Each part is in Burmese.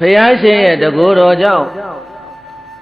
ဖယားရှင်ရဲ့တကူတော်ကြောင့်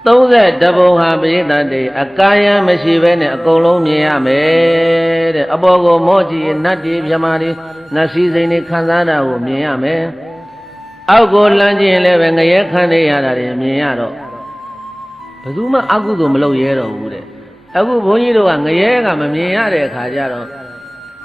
30ဘုံဟာပိဋကတေအကာယံမရှိဘဲနဲ့အကုန်လုံးမြင်ရမယ်တဲ့အပေါ်ကိုမောကြည့်ရင်နတ်ဒီမြမာဒီနတ်စည်းစိမ်တွေခံစားတာကိုမြင်ရမယ်အောက်ကိုလမ်းကြည့်ရင်လည်းပဲငရဲခံနေရတာတွေမြင်ရတော့ဘယ်သူမှအကုသို့မလုပ်ရဲတော့ဘူးတဲ့အခုဘုန်းကြီးတို့ကငရဲကမမြင်ရတဲ့အခါကျတော့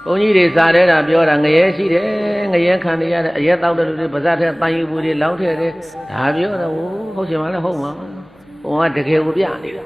ဘုန်းကြီးတွေစားတဲ့တာပြောတာငရဲရှိတယ်ငရဲခံနေရတဲ့အရက်တောက်တဲ့လူတွေပါဇက်ထဲတန်ယူဘူးတွေလောင်းထဲတယ်ဒါပြောတော့ဟုတ်ရှင်မလားဟုတ်မှာဘုံကတကယ်ကိုပြနေတာ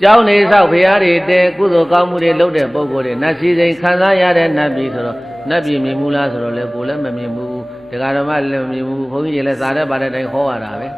ကျောင်းနေဆောက်ဖရားတွေတဲကုသိုလ်ကောင်းမှုတွေလုပ်တဲ့ပုံကိုယ်တွေနတ်စည်းစိမ်ခံစားရတဲ့နတ်ပြည်ဆိုတော့နတ်ပြည်မြင်မှုလားဆိုတော့လေကိုယ်လည်းမမြင်ဘူးဒကာဓမ္မလည်းမမြင်ဘူးဘုန်းကြီးတွေလည်းစားတဲ့ပါတဲ့တိုင်းဟောရတာပဲ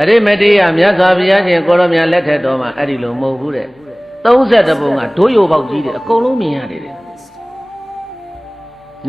အရိမတိယမြတ်စွာဘုရားရှင်ကိုရောမြတ်လက်ထက်တော်မှာအဲ့ဒီလိုမဟုတ်ဘူးတဲ့ 30ပုံကဒိုးရိုပေါက်ကြီးတယ်အကုန်လုံးမြင်ရတယ်တဲ့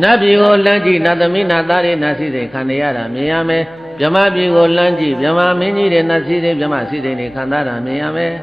နတ်ပြည်ကိုလမ်းကြည့်နတ်သမီးနတ်သားတွေနတ်စည်းစိမ်ခံနေရတာမြင်ရမယ်ဗြဟ္မပြည်ကိုလမ်းကြည့်ဗြဟ္မမင်းကြီးတွေနတ်စည်းစိမ်ဗြဟ္မစည်းစိမ်တွေခံသားတာမြင်ရမယ်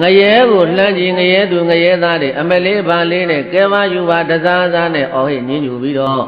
ငရဲကိုလှမ်းကြည့်ငရဲသူငရဲသားတွေအမလေးပါလေးနဲ့ကဲမယူပါတစားစားနဲ့အော်ဟိညင်းညူပြီးတော့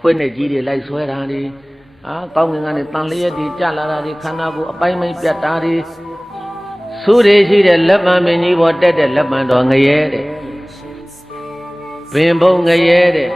ခွေးနဲ့ကြီးတွေလိုက်ဆွဲတာတွေအာကောင်းငင်ကနေတန်လျက်တွေကြလာတာတွေခန္ဓာကိုယ်အပိုင်းပိုင်းပြတ်တာတွေ သူတွေရှိတဲ့လက်ပံမင်းကြီးပေါ်တက်တဲ့လက်ပံတော်ငရဲတဲ့ပင်ဘုံငရဲတဲ့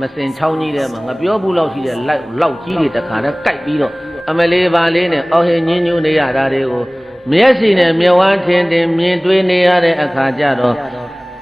မစင်ချောင်းကြီးတဲ့မှာငါပြောဘူးလောက်ရှိတဲ့လောက်လောက်ကြီးတွေတခါတည်းကြိုက်ပြီးတော့အမလေးပါလေးနဲ့အော်ဟိညင်းညူနေရတာတွေကိုမျက်စိနဲ့မျက်ဝါးထင်ထင်မြင်တွေ့နေရတဲ့အခါကျတော့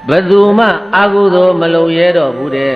ဘယ်သူမှအာဟုသောမလုံရဲတော့ဘူးတဲ့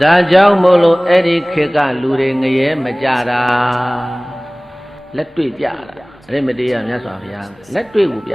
ဒါကြောင့်မို့လို့အဲ့ဒီခေတ်ကလူတွေငရဲမကြတာ လက်တွေ့ပြတာအရိမတေယမြတ်စွာဘုရားလက်တွေ့ကိုပြ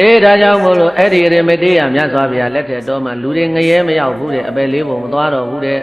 အေးဒါကြောင့်မို့လို့အဲ့ဒီအရိမတေယမြတ်စွာဘုရားလက်ထက်တော်မှာလူတွေငရဲမရောက်ဘူးတဲ့အပယ်လေးပုံမသွားတော့ဘူးတဲ့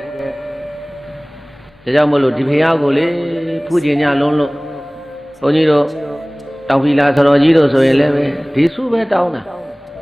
ဒါကြောင့်မို့လို့ဒီဘုရားကိုလေဖူးကျင်ညလုံးလို့ဘုန်းကြီးတို့တောင်ဖီလာဆိုတော်ကြီးတို့ဆိုရင်လည်းပဲဒီစုပဲတောင်းတာ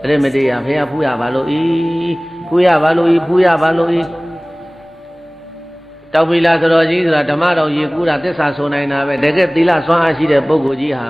အဲ့ဒီမတေးရဖေရဖူးရပါလို့ဤဖူးရပါလို့ဤဖူးရပါလို့ဤ တောင်ဖီလာဆိုတော်ကြီးဆိုတာဓမ္မတော်ရေကူးတာသစ္စာဆိုနိုင်တာပဲတကယ်သီလစွမ်းအားရှိတဲ့ပုဂ္ဂိုလ်ကြီးဟာ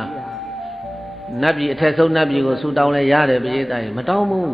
နတ်ပြည်အထက်ဆုံးနတ်ပြည်ကိုဆူတောင်းလဲရတယ်ပရိသတ်ရေမတောင်းဘူး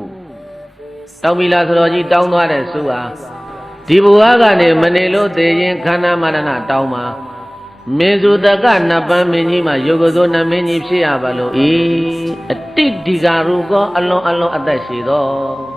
တောင်ဖီလာဆိုတော်ကြီးတောင်းသွားတဲ့စုဟာဒီဘဝကနေမနေလို့သေရင်ခန္ဓာမရဏတောင်းမှာမေဇုတကနတ်ပန်းမင်းကြီးမှာယောဂသောနတ်မင်းကြီးဖြစ်ရပါလို့ဤအတိတ်ဒီကာရုကောအလွန်အလွန်အသက်ရှိသော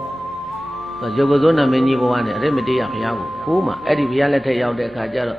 ယောဂသောနတ်မင်းကြီးဘဝနဲ့အရိမတေယဘုရားကိုဖိုးမှာအဲ့ဒီဘုရားလက်ထက်ရောက်တဲ့အခါကျတော့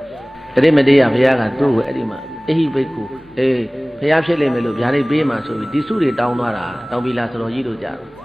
အရိမတေယဘုရားကသူ့ကိုအဲ့ဒီမှာအဟိဘိတ်ကိုအေးဘုရားဖြစ်လိမ့်မယ်လို့ဗျာဒိတ်ပေးမှာဆိုပြီးဒီစုတွေတောင်းသွားတာတောင်းပြီလားဆိုတော့ကြီးတို့ကြတော့